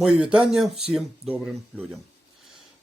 Мої вітання всім добрим людям.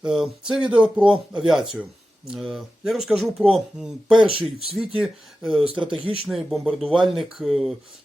Е, Це відео про авіацію. Е, Я розкажу про перший в світі е, стратегічний бомбардувальник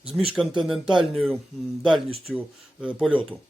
з міжконтинентальною дальністю польоту.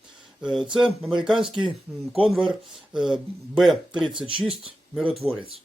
Це американський конвер е, Б-36 Миротворець.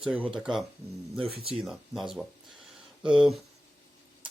Це його така неофіційна назва.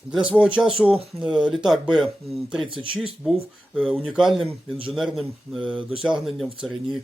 Для свого часу е, літак Б-36 був е, унікальним інженерним е, досягненням в царині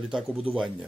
літакобудування.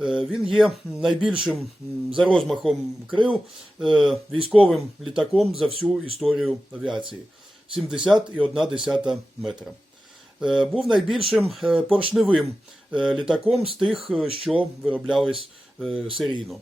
Він є найбільшим за розмахом крил військовим літаком за всю історію авіації 70,1 метра. Був найбільшим поршневим літаком з тих, що вироблялись серійно.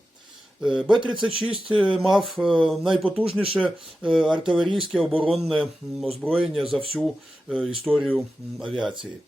Е, Б-36 мав е, найпотужніше е, артилерійське оборонне озброєння за всю е, історію авіації.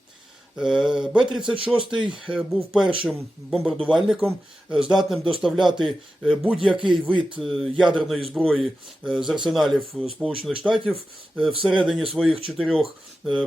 Е, Б-36 е, був першим бомбардувальником, е, здатним доставляти е, будь-який вид е, ядерної зброї е, з арсеналів Сполучених Штатів е, всередині своїх чотирьох е,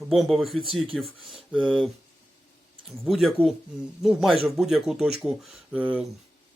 бомбових відсіків е, в будь-яку, ну майже в будь-яку точку, е,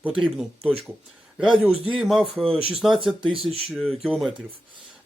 потрібну точку. Радіус дії мав е, 16 тисяч е, кілометрів.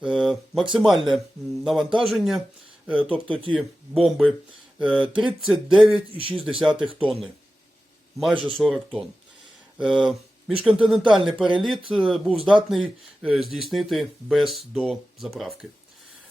Е, Максимальне навантаження, е, тобто ті бомби, е, 39,6 тонни, майже 40 тонн. Е, Міжконтинентальний переліт е, був здатний е, здійснити без дозаправки.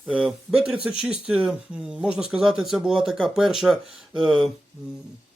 Е, Б-36, е, можна сказати, це була така перша е,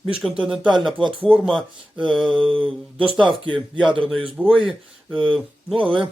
міжконтинентальна платформа е, доставки ядерної зброї, е, ну але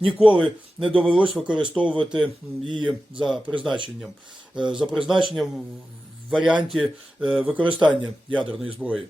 ніколи не довелось використовувати її за призначенням, е, за призначенням в варіанті використання ядерної зброї.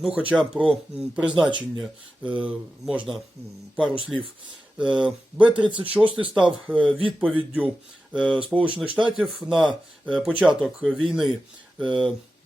Ну, хоча про призначення можна пару слів. Е, Б-36 став відповіддю Сполучених Штатів на початок війни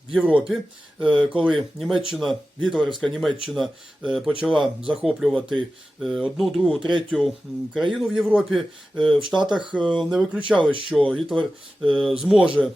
в Європі, е, коли Німеччина, гітлерівська Німеччина е, почала захоплювати е, одну, другу, третю країну в Європі. е, В Штатах е, не виключали, що Гітлер е, зможе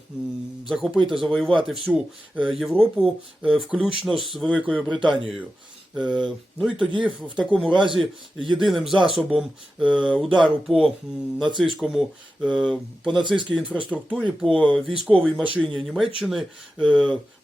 захопити, завоювати всю е, Європу, е, включно з Великою Британією. Е, Ну і тоді, в такому разі, єдиним засобом е, удару по нацистському, е, по нацистській інфраструктурі, по військовій машині Німеччини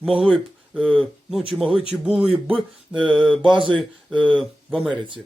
могли б, ну чи могли, чи були б бази в Америці.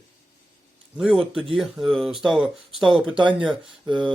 Ну і от тоді стало, стало питання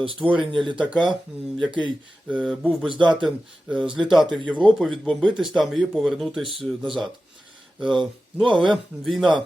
створення літака, який був би здатен злітати в Європу, відбомбитись там і повернутись назад. Е, Ну, але війна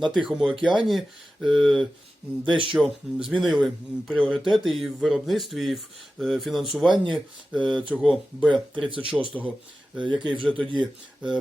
на Тихому океані е, дещо змінили пріоритети і в виробництві, і в е, фінансуванні цього Б-36, е, який вже тоді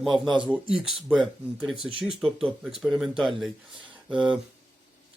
мав назву XB-36, тобто експериментальний.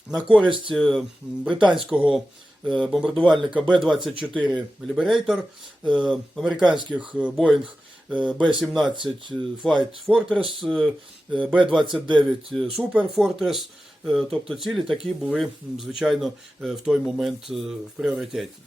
На користь британського бомбардувальника Б-24 Liberator, е, американських Boeing е, Б-17 Flight Fortress, е, е, Б-29 Super Fortress, е, тобто ці такі були, звичайно, е, в той момент е, в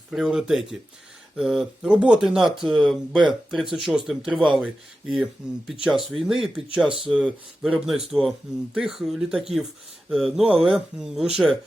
пріоритеті. Е, Роботи над е, Б-36 тривали і під час війни, і під час е, виробництва тих літаків. Ну але лише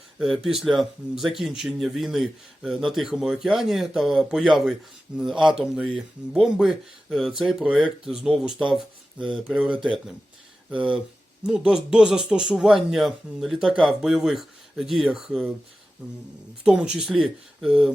після закінчення війни на Тихому океані та появи атомної бомби цей проект знову став пріоритетним. Ну, до, до застосування літака в бойових діях в тому числі, е,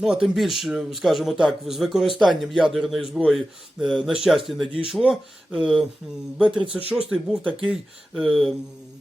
ну а тим більше, скажімо так, з використанням ядерної зброї, е, на щастя, не дійшло. Е, Б-36 був такий, е,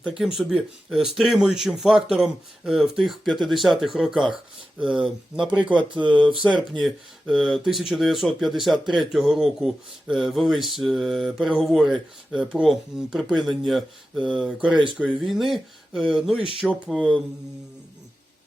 таким собі е, стримуючим фактором е, в тих 50-х роках. Е, Наприклад, е, в серпні е, 1953 року е, велись е, переговори е, про припинення е, Корейської війни. Е, Ну і щоб е, м,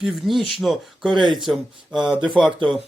північно-корейцям, а де-факто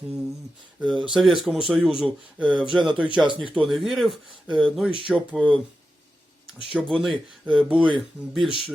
е, Совєтському Союзу е, вже на той час ніхто не вірив. Е, Ну і щоб, щоб вони були більш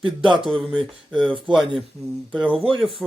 піддатливими в плані переговорів,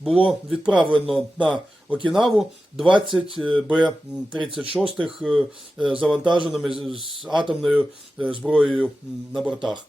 було відправлено на Окінаву 20 Б-36 е, е, завантаженими з- атомною зброєю на бортах.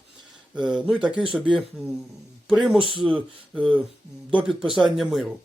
Ну і такий собі примус е, е, до підписання миру.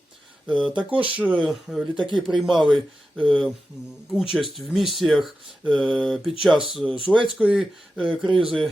Е, Також літаки приймали участь в місіях під час Суецької кризи,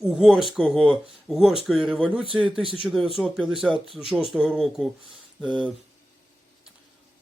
угорського, угорської революції 1956 року.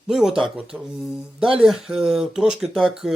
Ну і отак от. Далі трошки так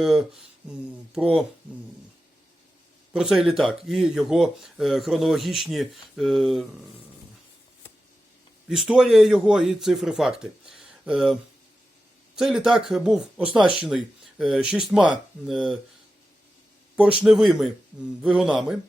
про, про цей літак і його е, хронологічні е, історія його і цифри факти. Е, Цей літак був оснащений шістьма поршневими двигунами.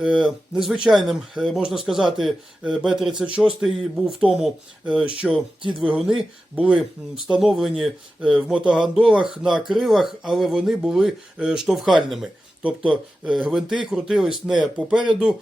Е, Незвичайним, е, можна сказати, е, Б-36 був в тому, що ті двигуни були встановлені в мотогандолах на крилах, але вони були штовхальними. Тобто гвинти крутились не попереду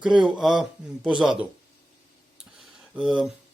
крил, а позаду.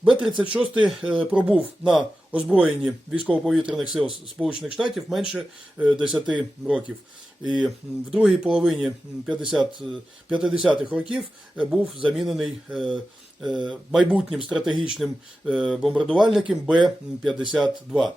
Е, Б-36 е, пробув на озброєнні військово-повітряних сил Сполучених Штатів менше е, 10 років. І в другій половині 50, е, 50-х років е, був замінений е, е, майбутнім стратегічним е, бомбардувальником Б-52.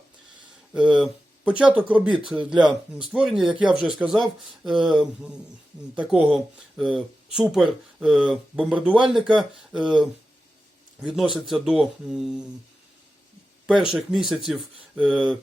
Е, Початок робіт для створення, як я вже сказав, е, такого е, відноситься до перших місяців е,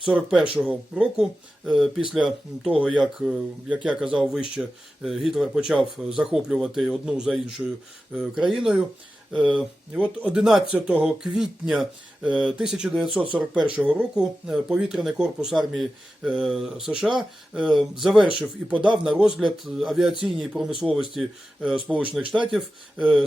41-го року, е, після того, як, е, як я казав вище, е, Гітлер почав захоплювати одну за іншою е, країною. Е, І от 11 квітня е, 1941 року е, повітряний корпус армії е, США е, завершив і подав на розгляд авіаційній промисловості е, Сполучених Штатів е,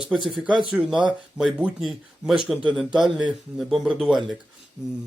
специфікацію на майбутній межконтинентальний бомбардувальник,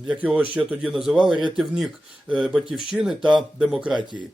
як його ще тоді називали рятівник е, батьківщини та демократії.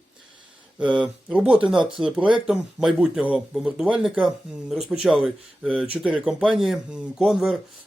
Е, Роботи над проектом майбутнього бомбардувальника розпочали е, чотири компанії: е,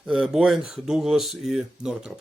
Boeing, Douglas і Northrop.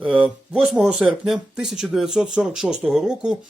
Е, 8 серпня 1946 року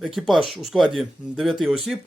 екіпаж у складі 9 осіб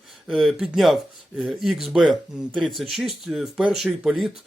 підняв е, XB-36 в перший політ,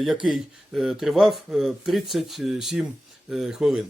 який тривав е, 37 е, хвилин.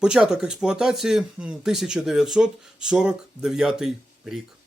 Початок експлуатації 1949 рік.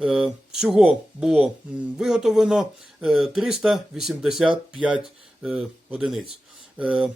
Е, Всього було виготовлено е, 385 е, одиниць. Е,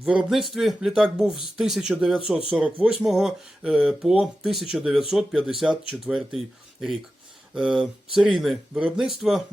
В виробництві літак був з 1948 е, по 1954 рік. Серійне виробництво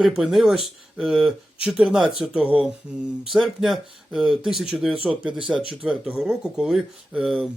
е, припинилось е, 14 серпня е, 1954 року, коли е,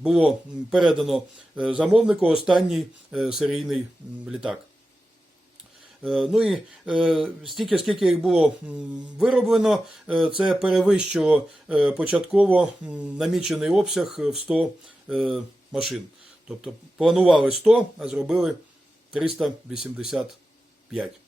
було передано е, замовнику останній е, серійний літак. Е, Ну і е, стільки, скільки їх було вироблено, е, це перевищило е, початково намічений обсяг в 100 е, машин. Тобто планували 100, а зробили 385.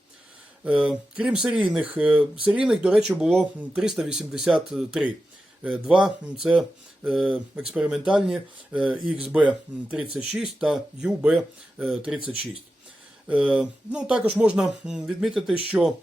Е, Крім серійних, е, серійних, до речі, було 383. Е, Два це експериментальні е, XB-36 та UB-36. Е, Ну, також можна відмітити, що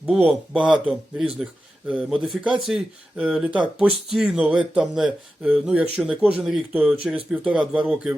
було багато різних модифікацій. Літак постійно, ледь там не, ну, якщо не кожен рік, то через півтора-два роки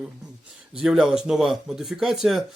з'являлась нова модифікація.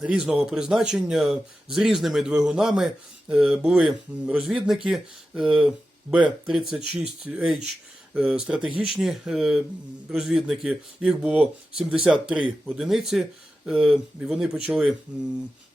Різного призначення з різними двигунами. Е, Були розвідники е, Б-36H, е, розвідники. Їх було 73 одиниці. І вони почали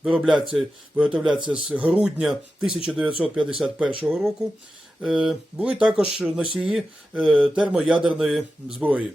вироблятися, виготовлятися з грудня 1951 року. Були також носії термоядерної зброї.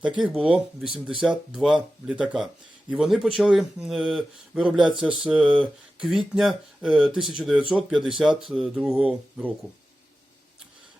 Таких було 82 літака. І вони почали е, вироблятися з е, квітня е, 1952 року.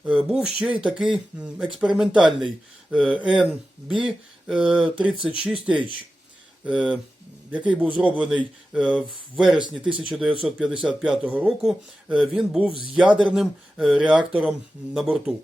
е, був ще й такий експериментальний NB36H, е, який був зроблений в вересні 1955 року. Він був з ядерним реактором на борту.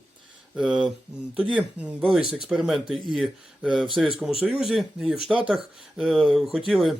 Е, Тоді велись експерименти і е, в Совєтському Союзі, і в Штатах. Е, Хотіли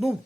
ну,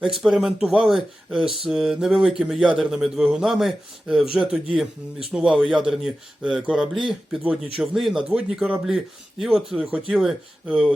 експериментували е, з невеликими ядерними двигунами. Е, Вже тоді існували ядерні е, кораблі, підводні човни, надводні кораблі. І от хотіли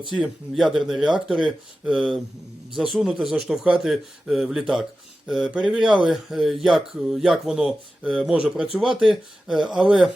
ці ядерні реактори засунути, заштовхати в літак. Перевіряли, як, як воно може працювати, але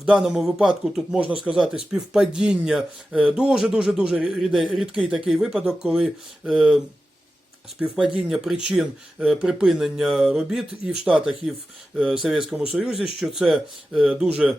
в даному випадку тут можна сказати співпадіння дуже дуже дуже рідкий такий випадок, коли співпадіння причин е, припинення робіт і в Штатах, і в е, Совєтському Союзі, що це е, дуже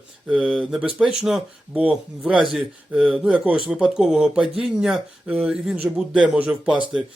небезпечно, бо в разі ну, якогось випадкового падіння, і він же будь-де може впасти,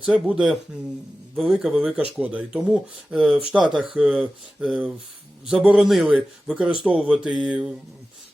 це буде велика-велика шкода. І тому в Штатах заборонили використовувати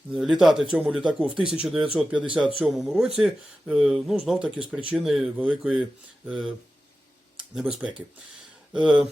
літати цьому літаку в 1957 році, ну, знов таки з причини великої небезпеки. Е,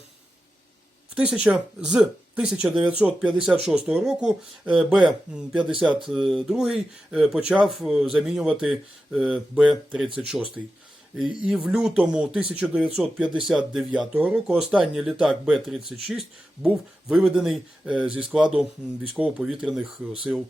В тисяча, з 1956 року е, Б-52 е, почав замінювати е, Б-36. І- в лютому 1959 року останній літак Б-36 був виведений зі складу військово-повітряних сил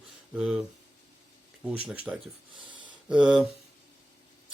Сполучених Штатів.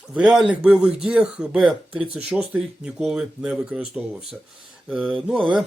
В реальних бойових діях Б-36 ніколи не використовувався. Е, Ну, але,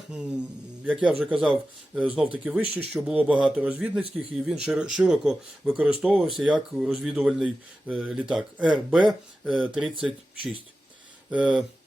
як я вже казав, е, знов таки вище, що було багато розвідницьких, і він широ- широко використовувався як розвідувальний е, літак РБ-36.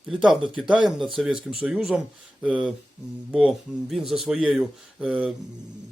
Літав над Китаєм, над Совєтським Союзом, е, бо він за своєю е,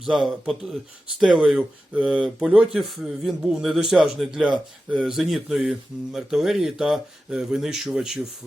за стелею е, польотів він був недосяжний для зенітної артилерії та винищувачів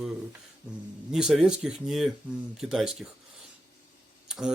ні совєтських, ні китайських.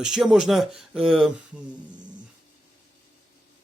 Ще можна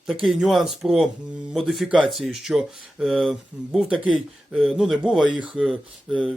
такий нюанс про модифікації, що е, був такий, е, ну не був, а їх е,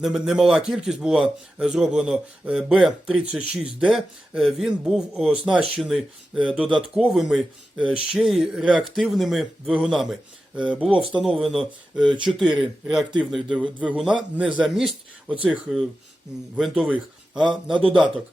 немала кількість була зроблено е, Б-36Д, е, він був оснащений додатковими ще й реактивними двигунами. Було встановлено 4 реактивних двигуна не замість оцих гвинтових, а на додаток.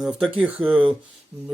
Е, в таких е,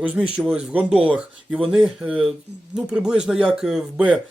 розміщувались в гондолах, і вони е, ну, приблизно як в Б,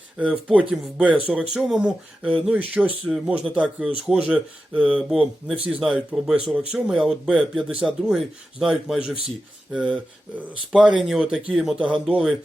потім в Б-47, е, ну і щось можна так схоже, бо не всі знають про Б-47, а от Б-52 знають майже всі. Спарені отакі мотогондоли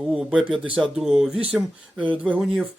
у Б-52 8 е, двигунів,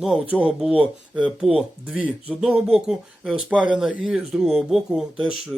Ну, а у цього було по дві з одного боку спарена, і з другого боку теж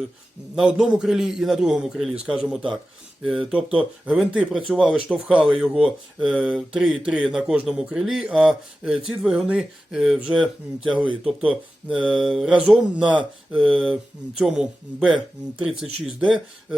на одному крилі і на другому крилі, скажімо так. Е, Тобто гвинти працювали, штовхали його 3-3 на кожному крилі, а е, ці двигуни е, вже тягли. Тобто е, разом на е, цьому Б-36Д е,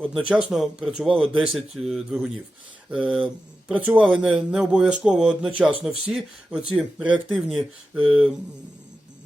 одночасно працювало 10 е, двигунів. Е, Працювали не, не обов'язково одночасно всі. Оці реактивні е,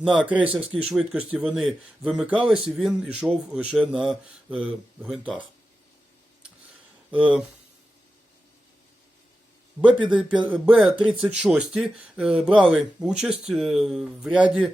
на крейсерській швидкості вони вимикались, і він йшов лише на е, гвинтах. Е, Б-50 Б-36 е, брали участь в ряді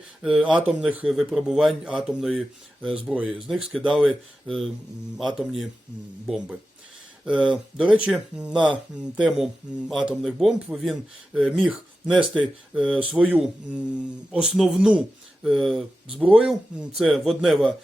атомних випробувань атомної зброї. З них скидали атомні бомби. Е, До речі, на тему атомних бомб він е, міг нести е, свою основну зброю. Це воднева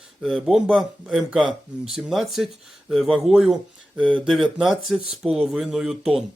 бомба МК-17 е, вагою е, 19,5 тонн.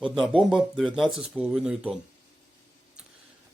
Одна бомба 19,5 тонн.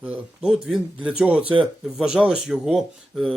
Ну, от він для цього це вважалось його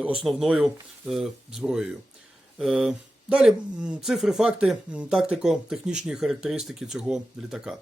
основною зброєю. Е, Далі цифри, факти, тактико-технічні характеристики цього літака.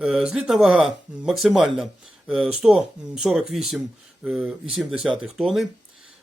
Е, Злітна вага максимальна е, 148,7 тонни.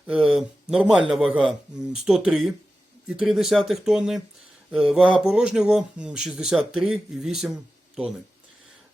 Е, Нормальна вага 103,3 тонни. Е, Вага порожнього 63,8 тони.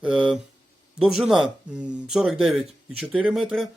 Е, Довжина 49,4 метра.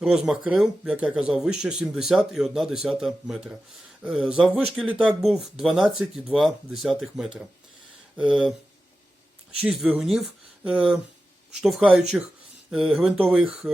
Розмах крил, як я казав вище, 70,1 метра. Е, Заввишки літак був 12,2 метра. Е, Шість двигунів е, штовхаючих гвинтових е,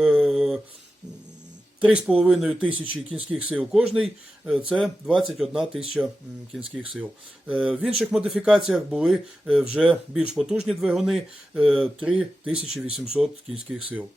3,5 тисячі кінських сил кожний, це 21 тисяча кінських сил. В інших модифікаціях були вже більш потужні двигуни е, 3800 кінських сил.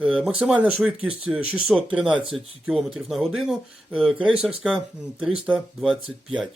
Е, Максимальна швидкість е, 613 км на годину, е, крейсерська 325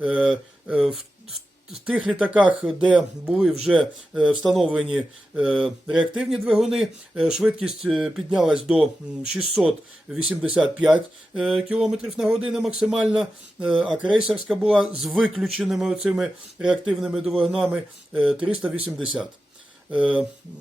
Е, е, в- в тих літаках, де були вже е, встановлені е, реактивні двигуни, е, швидкість е, піднялась до 685 км на годину максимальна, е, а крейсерська була з виключеними цими реактивними двигунами е, 380. Е,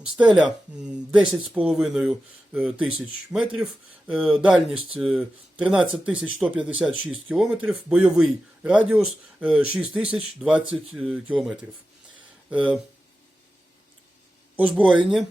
Стеля 10,5 е, тисяч метрів, е, дальність е, 13 тисяч 156 кілометрів, бойовий радіус е, 6 тисяч 20 е, кілометрів. Е, Озброєння,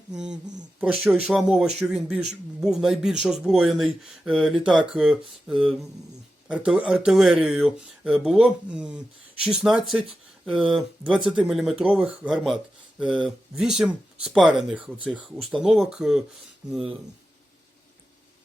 про що йшла мова, що він більш, був найбільш озброєний е, літак е, е, артилерією, е, було м, 16 20-мм гармат, 8 спарених оцих установок е, е,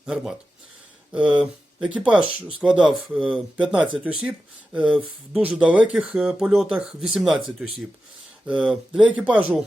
гармат. Е, Екіпаж складав е, 15 осіб, е, в дуже далеких е, польотах 18 осіб. Е, Для екіпажу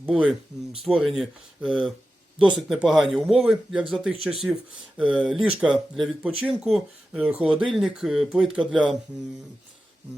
були створені е, досить непогані умови, як за тих часів. Е, Ліжка для відпочинку, е, холодильник, е, плитка для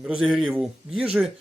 розігріву їжі, е,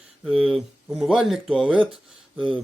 умивальник, туалет. е,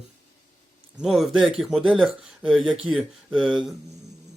Ну, але в деяких моделях, е, які е,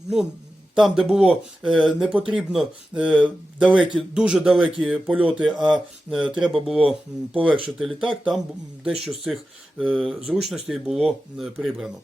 ну, там, де було е, не потрібно е, далекі, дуже далекі польоти, а е, треба було полегшити літак, там дещо з цих е, зручностей було е, прибрано.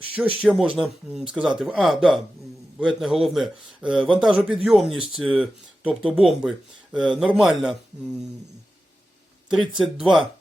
Що ще можна сказати? А, да, ледь не головне. Е, Вантажопідйомність, е, тобто бомби, е, нормальна м, 32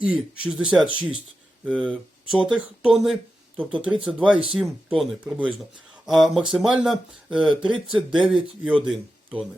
і 66 е, сотих тонни, тобто 32,7 тонни приблизно. А максимальна е, 39,1 тонни.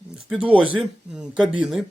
В підвозі кабіни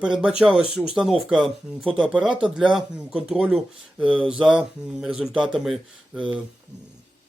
передбачалась установка фотоапарата для контролю е, за результатами е,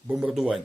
бомбардувань.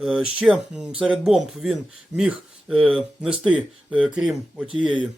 Е, Ще серед бомб він міг е, нести, е, крім отієї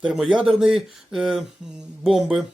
термоядерної е, бомби,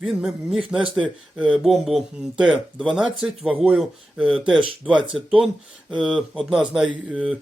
він міг нести е, бомбу Т-12 вагою е, теж 20 тонн. Е, Одна з най... е,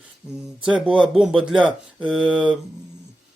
Це була бомба для е,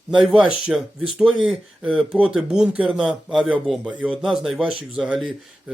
найважча в історії е, протибункерна авіабомба і одна з найважчих взагалі е,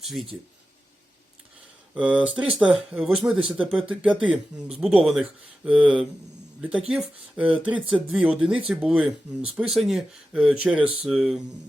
в світі. Е, З 385 збудованих літаків е, 32 одиниці були списані через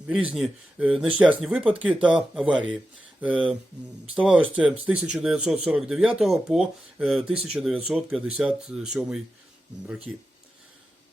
різні нещасні випадки та аварії. Ставалося це з 1949 по е, 1957 роки.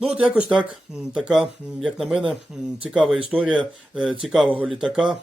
Ну, от якось так, така, як на мене, цікава історія е, цікавого літака,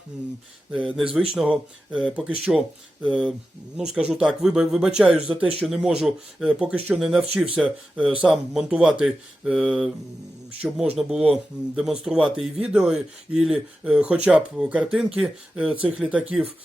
е, незвичного. Е, Поки що, ну скажу так, виба- вибачаюсь за те, що не можу, поки що не навчився сам монтувати, щоб можна було демонструвати і відео, і хоча б картинки цих літаків.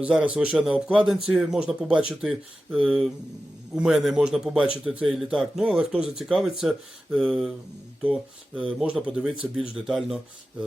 Зараз лише на обкладинці можна побачити. у мене можна побачити цей літак. Ну, але хто зацікавиться, то е, можна подивитися більш детально е,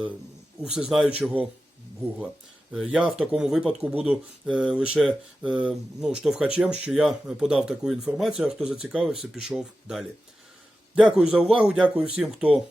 у всезнаючого Гугла. Е, Я в такому випадку буду лише ну, штовхачем, що я подав таку інформацію, а хто зацікавився, пішов далі. Дякую за увагу, дякую всім, хто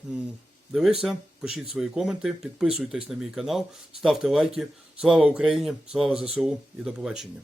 дивився. Пишіть свої коменти, підписуйтесь на мій канал, ставте лайки. Слава Україні, слава ЗСУ і до побачення.